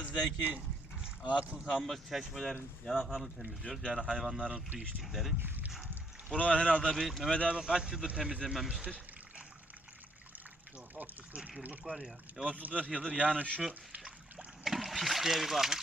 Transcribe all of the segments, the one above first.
Arazideki atıl kalmış çeşmelerin yanaklarını temizliyoruz. Yani hayvanların su içtikleri. Buralar herhalde bir Mehmet abi kaç yıldır temizlenmemiştir? 30-40 yıllık var ya. E 30-40 yıldır yani şu pisliğe bir bakın.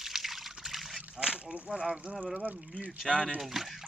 Artık oluklar ardına beraber mil çamur Yani- dolmuş.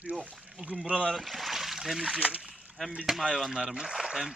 Su yok. Bugün buraları temizliyoruz. Hem bizim hayvanlarımız hem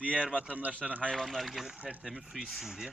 diğer vatandaşların hayvanları gelip tertemiz su içsin diye.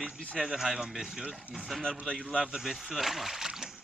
Biz bir senedir hayvan besliyoruz. İnsanlar burada yıllardır besliyorlar ama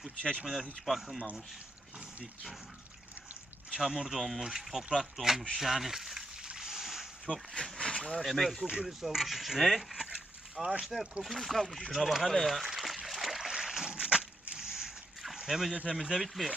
bu çeşmeler hiç bakılmamış. Pislik, çamur dolmuş, toprak dolmuş yani. Çok Ağaçlar Emek istiyor. kokunu salmış içine. ne? Ağaçlar kokunu salmış içine. Şuna bak hele ya. Temizle temizle bitmiyor.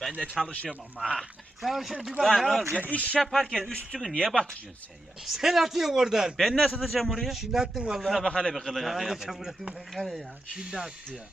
Ben de çalışıyorum ama. Sen şimdi bir bak Lan ne yaptın? ya iş yaparken üstünü niye batırıyorsun sen ya? Sen atıyorsun oradan. Ben nasıl atacağım oraya? Şimdi attın Şuna valla. bak hele bir kılına Ya ne ya. Şimdi attı ya.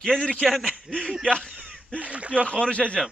Gelirken ya yok konuşacağım.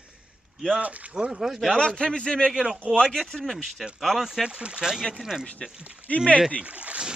Ya Konuş konuş. ben yalak konuşayım. temizlemeye gelen kova getirmemişler. Kalın sert fırçayı getirmemişler. Demedin.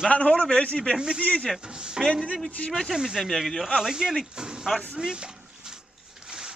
Lan oğlum şeyi ben mi diyeceğim? Ben dedim bir çişme temizlemeye gidiyor. Alın gelin. Haksız mıyım?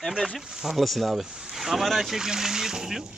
Emreciğim Haklısın abi. Kamerayı çekiyorum diye niye tutuyorsun?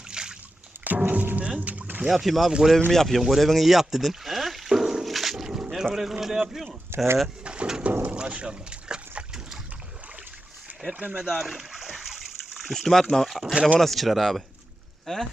He? Ne yapayım abi görevimi yapıyorum. Görevini iyi yap dedin. He? Her görevini öyle yapıyor mu? He. Maşallah. Et Mehmet abi. Üstüme atma. Telefona sıçrar abi. He?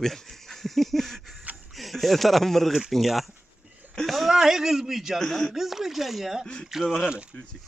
Her tarafımı mırık ettin ya. Vallahi kızmayacaksın lan. Kızmayacaksın ya. Şuna bak hele. şunu çek.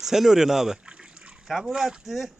Sen örüyorsun abi. Çamur attı.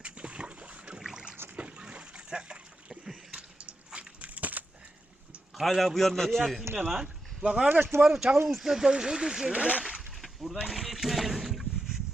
Hala bu yanına Nereye atıyor. atayım ya lan? La kardeş duvarın çakılın üstüne böyle şey düşüyor. Buradan gidiyor içine.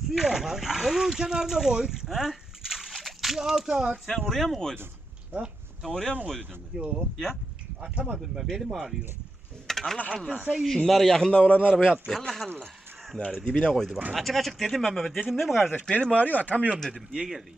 Suya bak. Onun kenarına koy. He? Bir alta at. Sen oraya mı koydun? Ha? Sen oraya mı koydun? Yo. Ya? Atamadım ben. Belim ağrıyor. Allah Allah. Atırsa iyi. Şunları yakında olanlar bu attı. Allah Allah. Nerede? Dibine koydu bak. Açık açık dedim ben Mehmet. Dedim değil mi kardeş? Belim ağrıyor atamıyorum dedim. Niye geldin?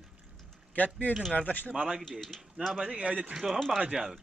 Gitmeyeydin kardeşim. Mala gideydik. Ne yapacak? Evde TikTok'a mı bakacağız?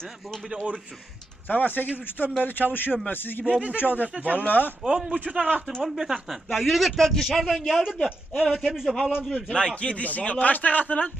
He? Bugün bir de oruçsun. Sabah 8.30'dan beri çalışıyorum ben. Siz gibi Ne 10 dedin buçuğa da. usta sen? Valla. On buçukta kalktın oğlum yataktan. La yürü git ben dışarıdan geldim de eve temizliyorum havalandırıyorum. Seni Lan işin yok. Vallahi. Kaçta kalktın lan?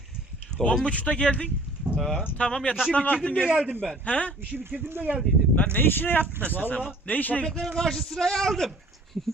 On Dokuz. buçukta geldin. Ha. Tamam İşi yataktan kalktın bitirdim de geldin. geldim ben. He? İşi bitirdim de geldiydim. Lan ne işine yaptın sen Valla. sabah? Ne işine Köpeklerin karşı sıraya aldım.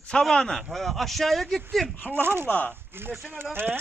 Sabahına. Ha, aşağıya gittim. Allah Allah. Dinlesene lan. He?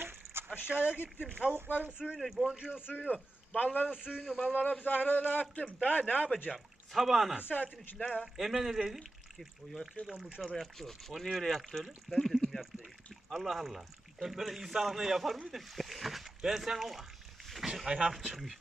Aşağıya gittim. Tavukların suyunu, boncuğun suyunu, balların suyunu, mallara bir zahreyle attım. Daha ne yapacağım? Sabahına. Bir saatin içinde ha. Emre neredeydi? Kim? O yatıyordu, on buçuğa da yattı o. O niye öyle yattı öyle? Ben dedim yattı. Allah Allah. Sen böyle insanlığı yapar mıydın? Ben sen o... Çık ayağım çıkmıyor.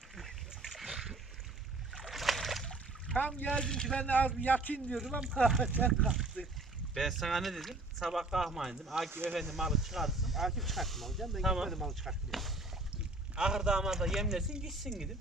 Tam geldim ki ben de az bir yatayım diyordum ama sen kalktın. Ben sana ne dedim? Sabah kalkmayın dedim. Akif efendi malı çıkartsın. Akif çıkarttım alacağım. Ben Tamam. gitmedim malı çıkartmaya. Ahır damada yemlesin gitsin gidip.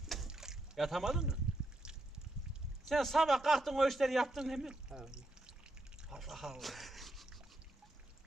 Yatamadın mı? Sen sabah kalktın o işleri yaptın değil mi? Ha. Allah Allah.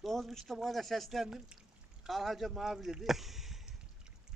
Dokuz buçukta bu arada seslendim. Kalkacağım abi dedi.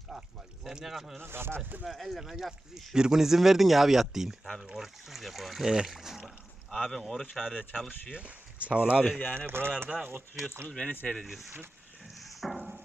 Kalkmadı. Sen ne kalkmıyorsun lan? Kalk. Kalktım ben elleme yattı. iş Bir gün izin verdin ya abi yat deyin. Tabii oruçsuz ya bu. He. Bak, Abim oruç halinde çalışıyor. Sağ ol abi. Yani buralarda oturuyorsunuz, beni seyrediyorsunuz.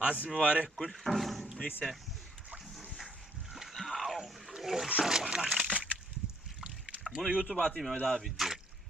Az mübarek gün. Neyse. Bunu YouTube'a atayım Mehmet abi video.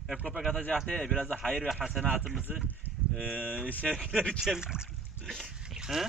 Hep köpek atacak diye biraz da hayır ve hasenatımızı eee şerhlerken. He?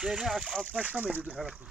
Seni alt, alt başta mıydı karakol?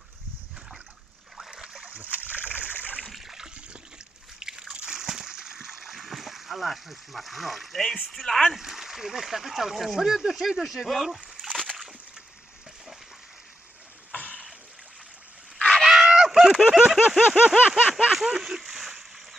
Allah aşkına üstüme atma ne olur. Ne üstü lan? Bir beş dakika çalışacağız. Şuraya döşeyi döşeyi yavrum.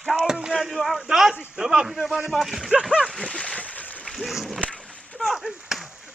Yavrum geliyor. Dans! Tamam. Bir de bana bak.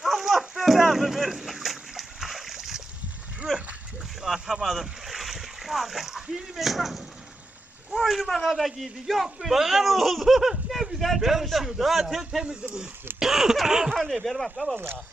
Allah belanı versin. Atamadım. Bey bak. Koynuma kadar giydi. Yok böyle. Bana ne oldu? Ne güzel Ben de çalışıyorduk daha ya. tertemizdi bu üstüm. Hani berbat la valla.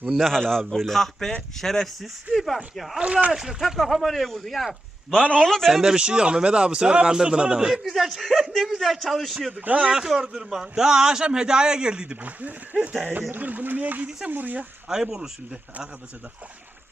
Bu ne hal abi O böyle? kahpe şerefsiz. Bir bak ya Allah aşkına tak kafama neye vurdun ya. Lan oğlum benim Sende bir şey yok Mehmet abi bu sefer bu kandırdın adamı. Ne güzel ne güzel çalışıyorduk. Ha. Niye sordurma? Daha akşam hediye geldiydi bu. Bugün bunu niye giydiysen buraya? Ayıp olur şimdi arkadaşa da.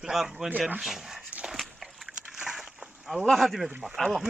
Bir karpı göndermiş. Allah hadi dedim bak. Allah.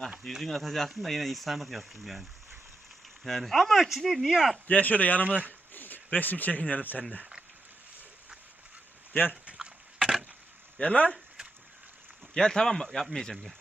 Ah yüzünü atacaksın da yine insanlık yaptım yani. Yani Ama içine niye at? gel şöyle yanıma resim çekinelim seninle. Gel. Gel lan. Gel tamam mı? Yapmayacağım gel.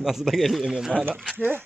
Nasıl da geliyor Mehmet bana. Ne?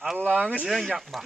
Allah'ını sen yapma.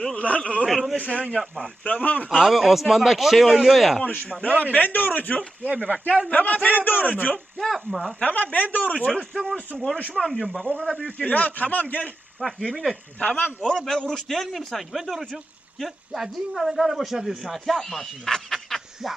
Dur lan Allah'ını sen yapma. tamam. Abi Osman'daki şey oynuyor ya. Konuşma. Tamam Yemin- ben de orucum. Gelme bak gelme. Tamam, bak, ben de orucum. Yapma. Tamam ben de orucum. Konuşsun konuşsun konuşmam diyorum bak o kadar büyük yemin Ya ettim. tamam gel. Bak yemin ettim. Tamam oğlum ben oruç değil miyim sanki? Ben de orucum. Gel. Ya dinganın karı boşalıyor saat yapma şimdi. ya,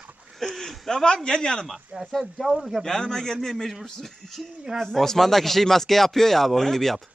Tamam gel yanıma. ya sen gavurluk yapıyorsun. Yanıma gelmeye mecbursun. Şimdi Osman'daki şey maske yapıyor ya abi onun gibi yap.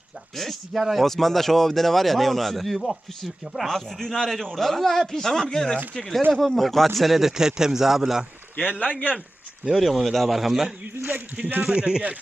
Yara yapıyor Osman'da şu bir tane var ya ne onun adı. südüğü, bok pislik ya bırak ya. Mahsudüğünü arayacak orada lan. Vallahi pislik Tamam gel ya. resim çekelim. Telefon O kaç senedir tertemiz abi la. Gel lan gel. Ne örüyor Mehmet abi arkamda? Gel yüzündeki kirli alacak gel.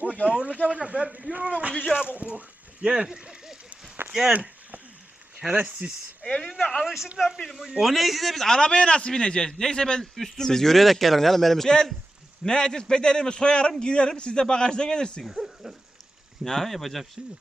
O gavurluk yapacak ben biliyorum onu uyuyacağım o. Gel. Gel. Şerefsiz. Elinde alışından bilim uyuyor. O neyse biz arabaya nasıl bineceğiz? Neyse ben üstümü... Siz yürüyerek gelin canım benim üstüm. Ben ne edip bedenimi soyarım girerim siz de bagajda gelirsiniz. ya yapacak bir şey yok.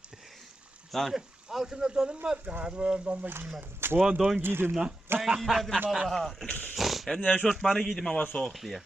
Tamam. Altımda donum var. Hadi ben donma giymedim. Bu an don giydim lan. Ben giymedim vallahi. Ben de eşortmanı giydim hava soğuk diye.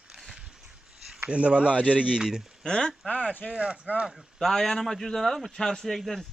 Ben de vallahi acele giydiydim. He? Ha şey ya. Ha. Daha yanıma cüzdan alır mı? Çarşıya gideriz.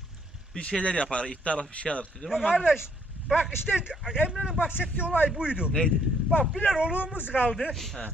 Bir şeyler yapar, iftarlık bir şey alır dedim Ya ama. kardeş bak işte Emre'nin bahsettiği olay buydu. Neydi? Bak birer oluğumuz kaldı. He.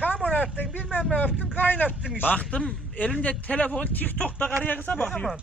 Çamur attın bilmem ne yaptın kaynattın işte. Baktım elimde telefon TikTok'ta karıya kısa ne bakıyor. zaman?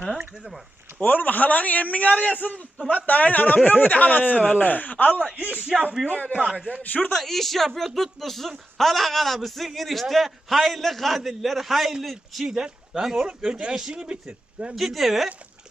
Ha? Ne zaman? Oğlum halanın emmin arayasını tuttu lan. Daha yeni aramıyor muydu halasını? Vallahi. Allah iş yapıyor. ne Bak, canım? şurada iş yapıyor tutmuşsun. Halan aramışsın girişte. Hayırlı kandiller, hayırlı çiğler. Lan oğlum önce Ben- işini bitir. Ben, Git eve.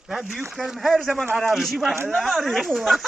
ben büyüklerim her zaman ararım. İşi başında mı arıyor?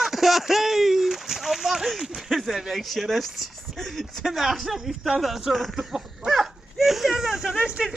Ama pezevenk şerefsiz. Seni akşam iftardan sonra İsterden sana işte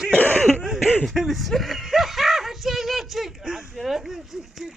Şeyle çık. Çık çık.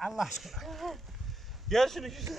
Allah aşkına. Gel şunu yüzüne.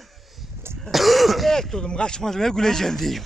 Evet oğlum kaçmadım ve güleceğim diyeyim.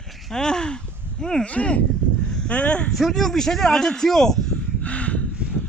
Söylüyorum bir şeyler acıtıyor.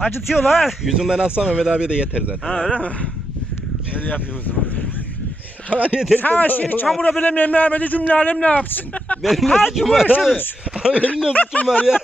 Acıtıyorlar. Yüzünden alsam Mehmet abiye de yeter zaten. Ha öyle mi? Öyle yapıyor o zaman. Bana yeter. Sana şimdi çamura bile memlemedi cümle alem ne yapsın? Benim ne Hadi suçum var abi? görüşürüz. Abi benim ne suçum var ya?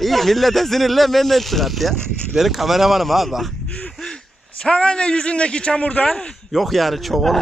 İyi millete sinirlen benden çıkart ya. Benim kameramanım abi bak. Sana ne yüzündeki çamurdan? Yok yani çok oğlum.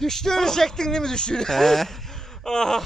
Düştüğünü çektin değil mi düştüğünü? He. Ah.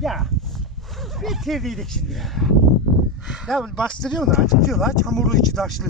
Ya bitirdiydik şimdi ya. Ya bastırıyorsun da acıtıyorlar çamurlu içi taşlı.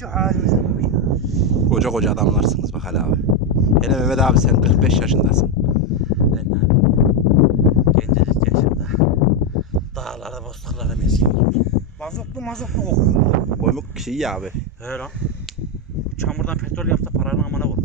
Şu halimize bak ya. Koca koca adamlarsınız bak hele abi. Hele Mehmet abi sen 45 yaşındasın. dağlara, bostaklara mesken olmuş. Mazotlu mazotlu kokuyor. Koymuk kişi iyi abi. He lan. Çamurdan petrol yapsa paranın amına vur.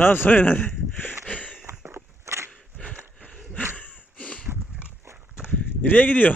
Tamam soyun hadi. Nereye gidiyor?